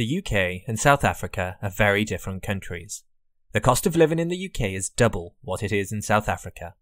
the UK and South Africa are very different countries. The cost of living in the UK is double what it is in South Africa.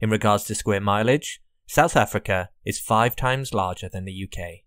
In regards to square mileage, South Africa is five times larger than the UK.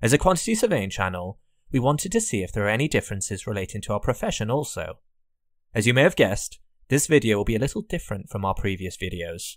As a quantity surveying channel, we wanted to see if there are any differences relating to our profession also. As you may have guessed, this video will be a little different from our previous videos.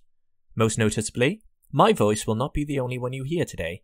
Most noticeably, my voice will not be the only one you hear today.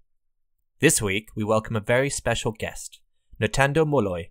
This week, we welcome a very special guest, Nothando Moloi.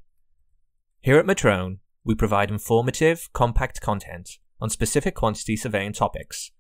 Here at Metroun, we provide informative, compact content on specific quantity surveying topics.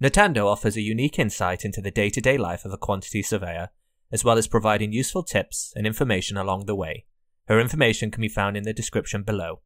Nothando offers a unique insight into the day to day life of a quantity surveyor, as well as providing useful tips and information along the way. Her information can be found in the description below.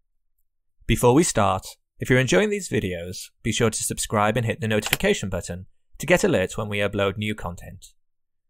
Before we start, if you're enjoying these videos, be sure to subscribe and hit the notification button to get alerts when we upload new content.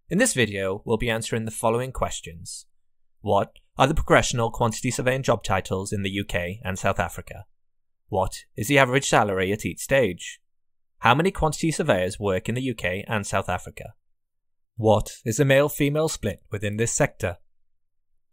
In this video, we'll be answering the following questions. What are the progressional quantity surveying job titles in the UK and South Africa? What is the average salary at each stage? How many quantity surveyors work in the UK and South Africa? What is the male female split within this sector?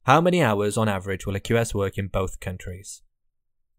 How many hours on average will a QS work in both countries?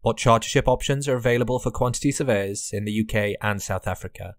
What chartership options are available for quantity surveyors in the UK and South Africa?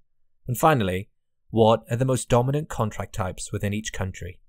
And finally, what are the most dominant contract types within each country?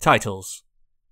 Titles.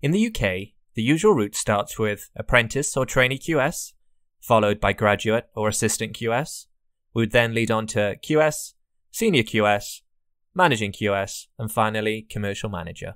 In the UK, the usual route starts with apprentice or trainee QS, followed by graduate or assistant QS. We would then lead on to QS, senior QS, managing QS, and finally commercial manager.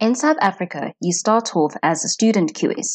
In South Africa, you start off as a student QS,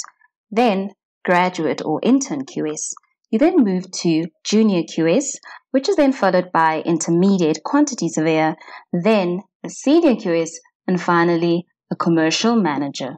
then graduate or intern QS. You then move to junior QS, which is then followed by intermediate quantity surveyor, then a senior QS, and finally a commercial manager.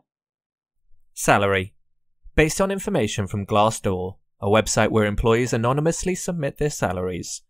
Salary. Based on information from Glassdoor, a website where employees anonymously submit their salaries,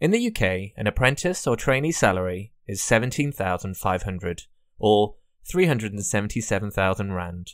in the UK, an apprentice or trainee salary is 17,500 or 377,000 rand.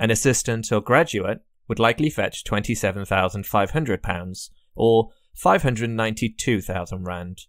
An assistant or graduate would likely fetch £27,500 or 592,000 Rand.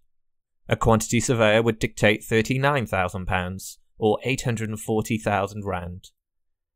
A quantity surveyor would dictate £39,000 or 840,000 Rand.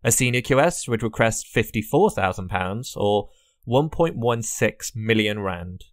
A senior QS would request £54,000 or 1.16 million Rand.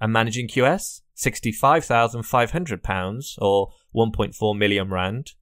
A managing QS, £65,500 or 1.4 million Rand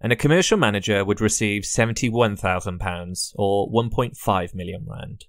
and a commercial manager would receive £71,000 or 1.5 million rand.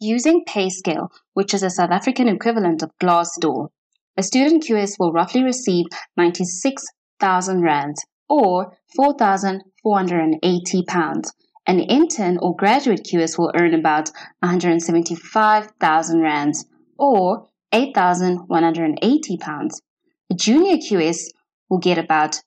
Using PayScale, which is a South African equivalent of Glassdoor, a student QS will roughly receive 96,000 rand or 4,480 pounds. An intern or graduate QS will earn about 175,000 rands or 8,180 pounds. A junior QS will get about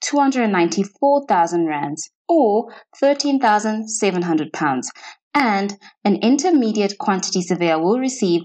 294,000 rands or 13,700 pounds and an intermediate quantity surveyor will receive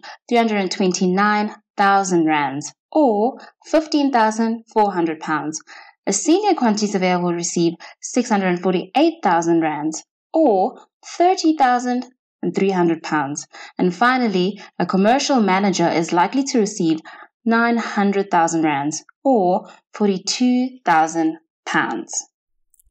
329,000 rands or 15,400 pounds. A senior quantity surveyor will receive 648,000 rands or 30,300 pounds. And finally, a commercial manager is likely to receive 900,000 rands or 42,000 pounds.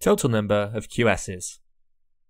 Total number of QSs.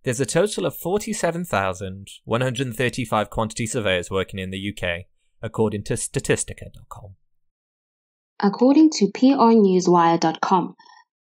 There's a total of 47,135 quantity surveyors working in the UK, according to Statistica.com. According to PRNewsWire.com,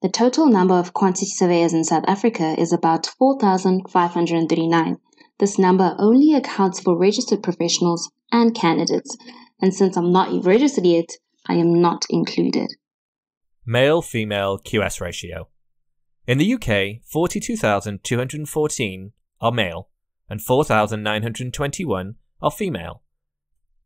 the total number of quantity surveyors in South Africa is about 4,539. This number only accounts for registered professionals and candidates, and since I'm not registered yet, I am not included. Male female QS ratio. In the UK, 42,214 are male and 4,921 are female.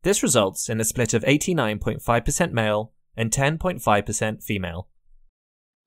This results in a split of 89.5% male and 10.5% female.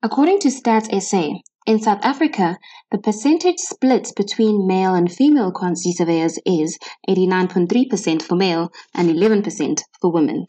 According to Stats SA, in South Africa, the percentage split between male and female quantity surveyors is 89.3% for male and 11% for women.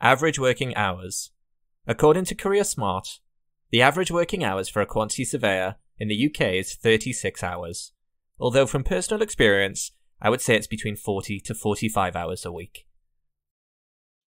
Average working hours. According to Career Smart, the average working hours for a quantity surveyor in the UK is 36 hours, although from personal experience, I would say it's between 40 to 45 hours a week.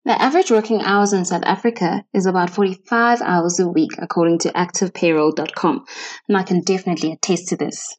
The average working hours in South Africa is about 45 hours a week, according to ActivePayroll.com, and I can definitely attest to this.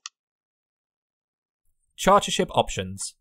Chartership options.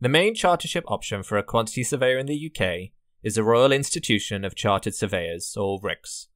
The main chartership option for a quantity surveyor in the UK is the Royal Institution of Chartered Surveyors, or RICS.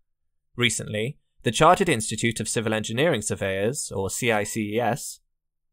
Recently, the Chartered Institute of Civil Engineering Surveyors, or CICES,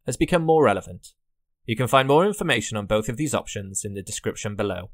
has become more relevant. You can find more information on both of these options in the description below.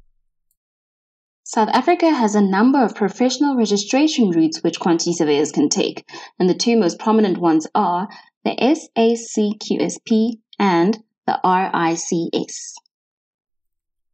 South Africa has a number of professional registration routes which quantity surveyors can take, and the two most prominent ones are the SACQSP and the RICS.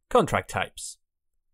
Contract types.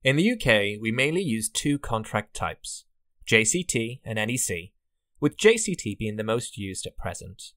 In the UK, we mainly use two contract types, JCT and NEC, with JCT being the most used at present.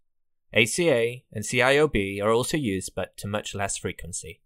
ACA and CIOB are also used but to much less frequency.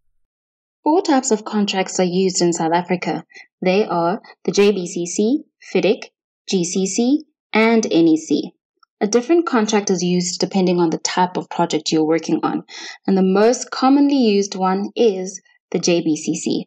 Four types of contracts are used in South Africa. They are the JBCC, FIDIC, GCC, and NEC. A different contract is used depending on the type of project you're working on, and the most commonly used one is the JBCC.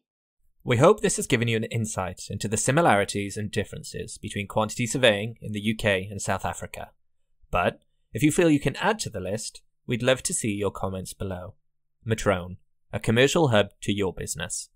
We hope this has given you an insight into the similarities and differences between quantity surveying in the UK and South Africa. But if you feel you can add to the list, we'd love to see your comments below. Metroun, a commercial hub to your business.